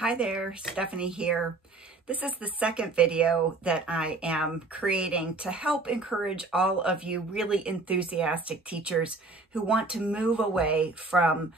Hi there, Stephanie here. This is the second video that I am creating to help encourage all of you really enthusiastic teachers who want to move away from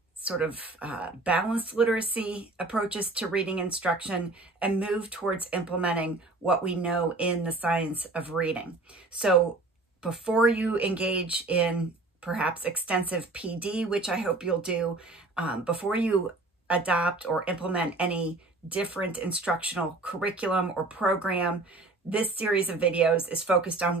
sort of uh, balanced literacy approaches to reading instruction and move towards implementing what we know in the science of reading. So before you engage in perhaps extensive PD, which I hope you'll do, um, before you adopt or implement any different instructional curriculum or program, this series of videos is focused on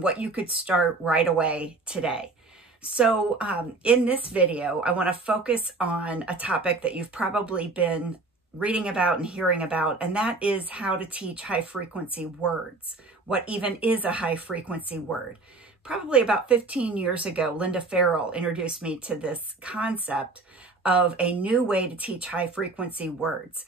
what you could start right away today. So um, in this video, I want to focus on a topic that you've probably been reading about and hearing about, and that is how to teach high frequency words. What even is a high frequency word? Probably about 15 years ago, Linda Farrell introduced me to this concept of a new way to teach high frequency words.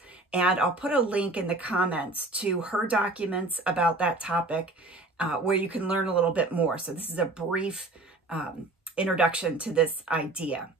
And I'll put a link in the comments to her documents about that topic uh, where you can learn a little bit more. So this is a brief um, introduction to this idea.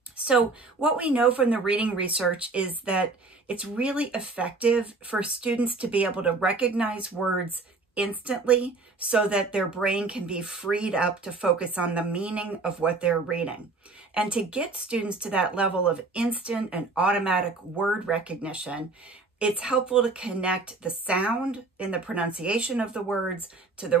So what we know from the reading research is that it's really effective for students to be able to recognize words instantly so that their brain can be freed up to focus on the meaning of what they're reading. And to get students to that level of instant and automatic word recognition, it's helpful to connect the sound in the pronunciation of the words to the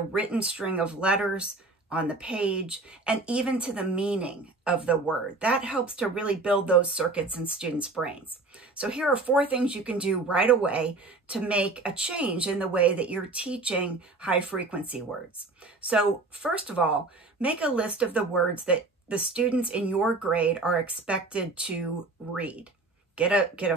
written string of letters on the page and even to the meaning of the word. That helps to really build those circuits in students' brains. So here are four things you can do right away to make a change in the way that you're teaching high frequency words. So first of all, make a list of the words that the students in your grade are expected to read. Get a, get a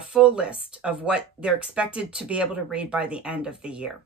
full list of what they're expected to be able to read by the end of the year.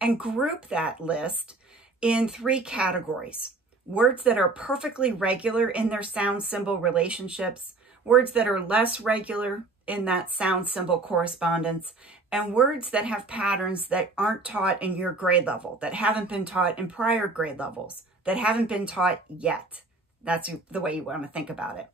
And group that list in three categories. Words that are perfectly regular in their sound symbol relationships, words that are less regular in that sound symbol correspondence, and words that have patterns that aren't taught in your grade level, that haven't been taught in prior grade levels, that haven't been taught yet. That's the way you want to think about it.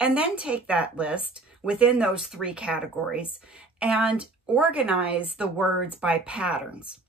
And then take that list within those three categories and organize the words by patterns.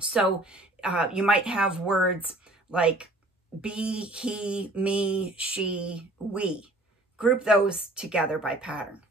So uh, you might have words like be, he, me, she, we. Group those together by pattern.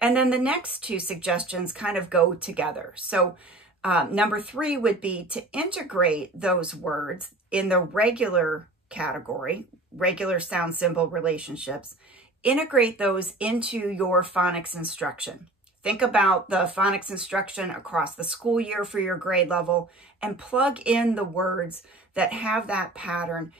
And then the next two suggestions kind of go together. So um, number three would be to integrate those words in the regular category, regular sound symbol relationships, integrate those into your phonics instruction. Think about the phonics instruction across the school year for your grade level and plug in the words that have that pattern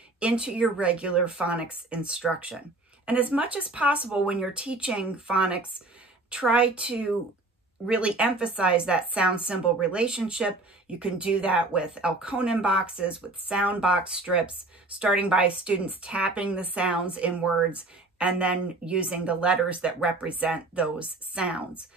into your regular phonics instruction. And as much as possible when you're teaching phonics, try to really emphasize that sound symbol relationship. You can do that with Elkonin boxes, with sound box strips, starting by students tapping the sounds in words and then using the letters that represent those sounds.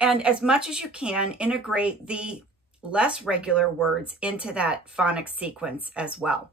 And as much as you can, integrate the less regular words into that phonics sequence as well.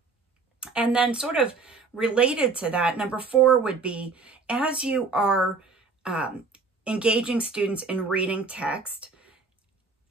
And then sort of related to that, number four would be as you are um, engaging students in reading text,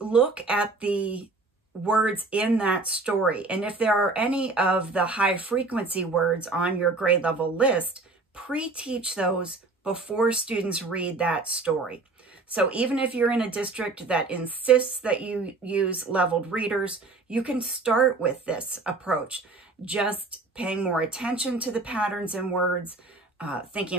look at the words in that story. And if there are any of the high frequency words on your grade level list, pre-teach those before students read that story. So even if you're in a district that insists that you use leveled readers, you can start with this approach, just paying more attention to the patterns in words, uh, thinking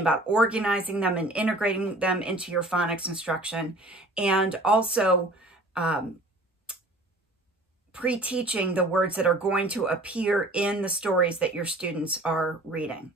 about organizing them and integrating them into your phonics instruction, and also um, pre-teaching the words that are going to appear in the stories that your students are reading.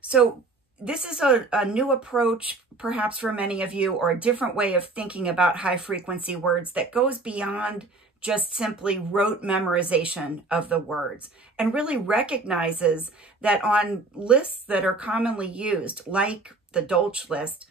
So this is a, a new approach, perhaps for many of you, or a different way of thinking about high frequency words that goes beyond just simply rote memorization of the words and really recognizes that on lists that are commonly used, like the Dolch list,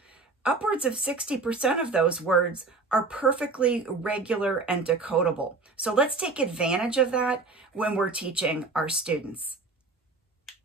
upwards of 60% of those words are perfectly regular and decodable. So let's take advantage of that when we're teaching our students.